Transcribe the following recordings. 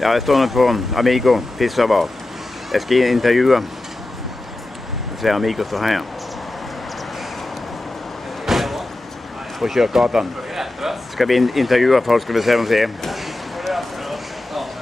Ja, jeg står nå på Amigo Pizzabar. Jeg skal intervjue Se Amigo står her. På Kjørgatan. Skal vi in- intervjue folk, skal vi se hva de sier.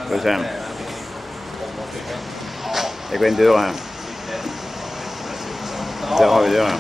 Skal vi se. Jeg går inn døra her. Der har vi døra.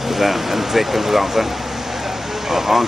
Skal vi se. En trikken som danser. Aha.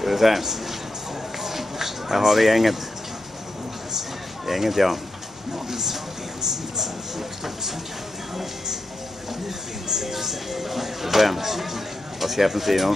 Skal vi se. Her har vi gjengen. Gjengen, ja. Skal vi se hva sjefen sier nå.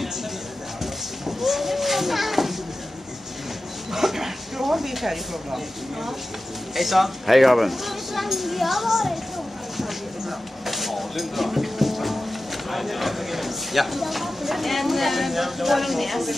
Hei sann. Hei, Gaben. Ja. En eh, bolognese.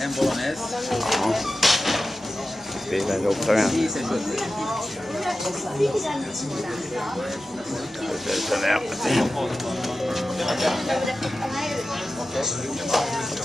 En bolognese. Spiser litt opptak her.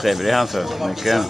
Trivelig her, så. Mye.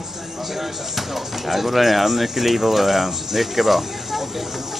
Her går det her mye liv over her. Mye bra.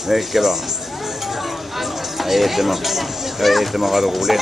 Mye bra. Jeg spiser meg. Jeg spiser meg rolig.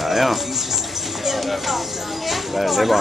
Ja, ja. Veldig bra.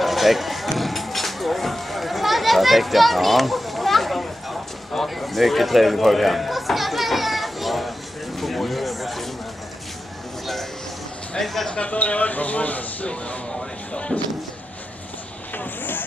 Perfekt. Perfekt, ja. ja. Mye trivelige folk her.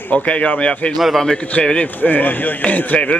Ok, Gaben, jeg filmer. Det var mye trivelig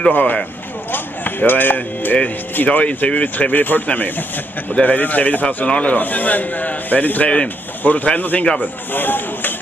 du har her. Ja, jeg, jeg, I dag intervjuer vi trivelige folk, nemlig. Og det er veldig trivelig personale. da. Veldig trivelig. Får du trene noe, Gaben?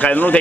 Trener noe?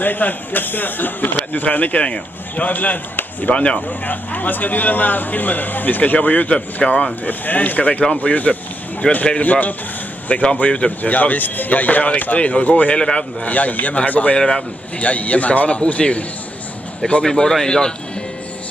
Nei takk. jag ska... Du, tre du trener ikke lenger? Ja, jeg blind. Iblant, ja. Hva skal du gjøre med filmen? Vi skal kjøre på YouTube. Vi skal, ha, vi skal reklame på YouTube. Du er en trivelig far. Reklame på YouTube. Ja, visst. Ja, ja, riktig. Det går vi hele verden. Jajamensan. Det her går på hele verden. Vi skal ha noe positivt. Det kommer i morgen i dag.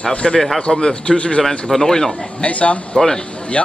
Her, skal vi, her kommer tusenvis av mennesker fra Norge nå. Hei sann. Går det? Ja.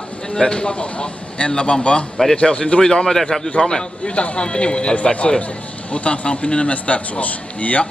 En La Bamba. Hva er det tørrsintervju i dag med deg, du tar med? Utan champinjoner. Har du sterk sås? Utan champinjoner med sterksås. Ja.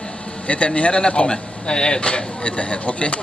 Heter ni her eller tomme? Nei, jeg det. Her. Ok. Minst.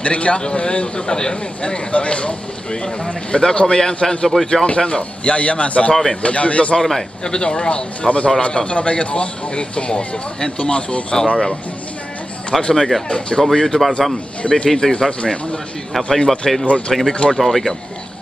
Men da kommer Jens sen, så bryter vi an sen, da. Jajamensan. Da tar vi. Da, Ja, da tar du meg. Jeg betaler han. Han betaler alt, Skal han. vi ta begge? En tomato. En Tomaso også. Bra. Takk så mye. Det kommer på YouTube alle sammen. Det blir fint. Takk så mye. Her trenger vi bare tre. Trenger vi ikke folk til Arvika.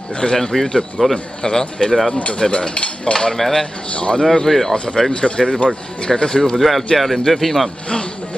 Det skal sendes på YouTube. Forstår du? Altså, Hele verden skal se på det. Har du med deg? Ja, nå er det ja, selvfølgelig skal trivelige folk. Vi skal ikke være sure, for du er alltid ærlig. Du er fin mann.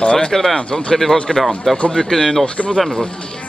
Sånn skal det være. Sånn trivelige folk skal vi ha. Der kommer ikke norske, for eksempel.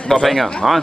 Bare penger. Ja.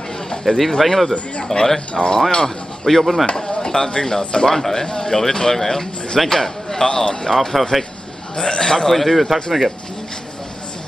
Det er de vi trenger, vet du. Ja, ja. Hva jobber du med? Ja, Bygnadsarbeidere. Jobber litt for meg, ja. Slenker? Ja, perfekt. Takk for intervjuet. Takk så mye.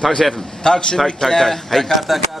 Takk, sjefen. Takk så Takk, mye. takk, takk. Hei. Tackar, tackar.